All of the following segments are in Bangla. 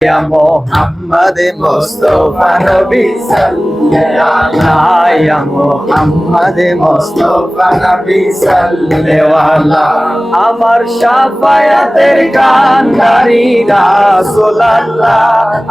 ইয়া মোহাম্মদ মুস্তাফা নবী সাল্লাল্লাহু ইয়া মোহাম্মদ মুস্তাফা নবী সাল্লাল্লাহু, আমার শাফায়াতের কান্ডারি রাসূলুল্লাহ,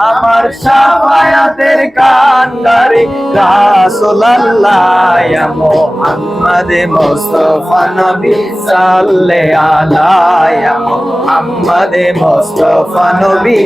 আমার শাফায়াতের কান্ডারি রাসূলুল্লাহ ইয়া মোহাম্মদ মুস্তাফা নবী সাল্লাল্লাহু ইয়া মোহাম্মদ মুস্তাফা নবী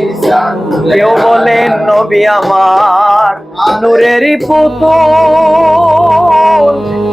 কেউ বলেন নবী আমার নূরেরই পুতুল।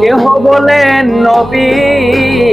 কেহ বলেন নবী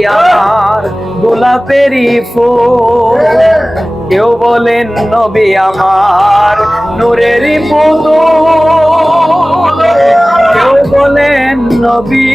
আমার গোলাপেরই ফুল। কেউ বলেন নবী আমার নূরেরই পুতুল। কেউ বলেন নবী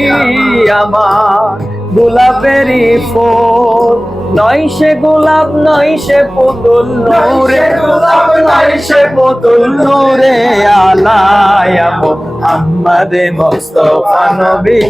আমার গোলাপেরই ফুল। নয় সে গোলাপ নয় সে পুতুল নূরে। গোলাপ নয় সে পুতুল নূরে। আলায়া মোহাম্মদ মুস্তাফা নবী।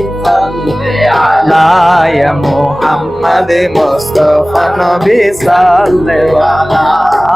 আলায়া মোহাম্মদ মুস্তাফা নবী সাল্লাল্লাহু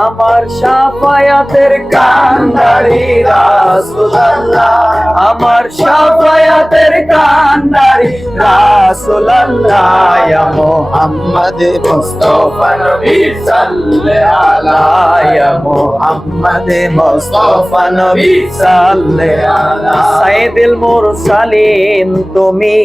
আমার শাফায়াতের কান্ডারি রাসূলুল্লাহ। আমার শাফায়াতের কান্ডারি রাসূলুল্লাহ ইয়া মুহাম্মদ মুস্তাফা নবী সাল্লাল্লাহু ইয়া মুহাম্মদ মুস্তাফা নবী সাল্লাল্লাহু সাইয়্যিদুল মুরসালিন, তুমি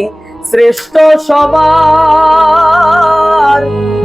শ্রেষ্ঠ সবার।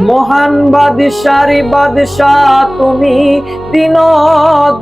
মহান বাদশারি বাদশাহ, তুমি দিন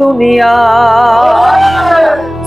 দুনিয়া।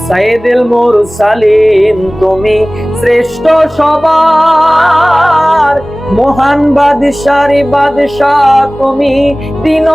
সাইদুল মুরসালিন তুমি শ্রেষ্ঠ সবার। মহান বাদশারি বাদশাহ তুমি দিন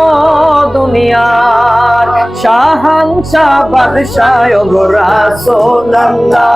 দুনিয়ার। শাহানশা বাদশাহ গো রাসূলুল্লাহ।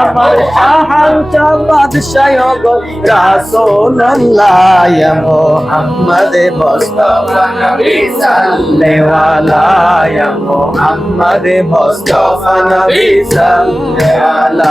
আমার শাহানশা বাদশাহ গো রাসূলুল্লাহ। ইয়া মুহাম্মদ মুস্তাফা নবী সাল্লাল্লাহু ইয়া মুহাম্মদ মুস্তাফা নবী সাল্লাল্লাহু।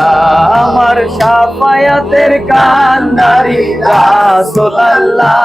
আমার শাফায়াতের কান্ডারি রাসূলুল্লাহ,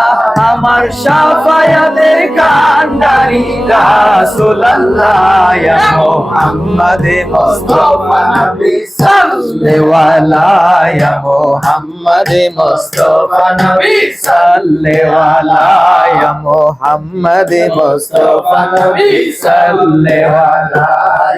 আমার শাফায়াতের কান্ডারি রাসূলুল্লাহ, ইয়া মুহাম্মদ মুস্তাফা নবী সাল্লাল্লাহু ইয়া মুহাম্মদ মুস্তাফা নবী সাল্লাল্লাহু ইয়া মুহাম্মদ মুস্তাফা নবী সাল্লাল্লাহু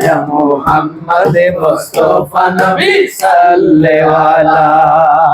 ইয়া মুহাম্মদ মুস্তাফা নবী সাল্লাল্লাহু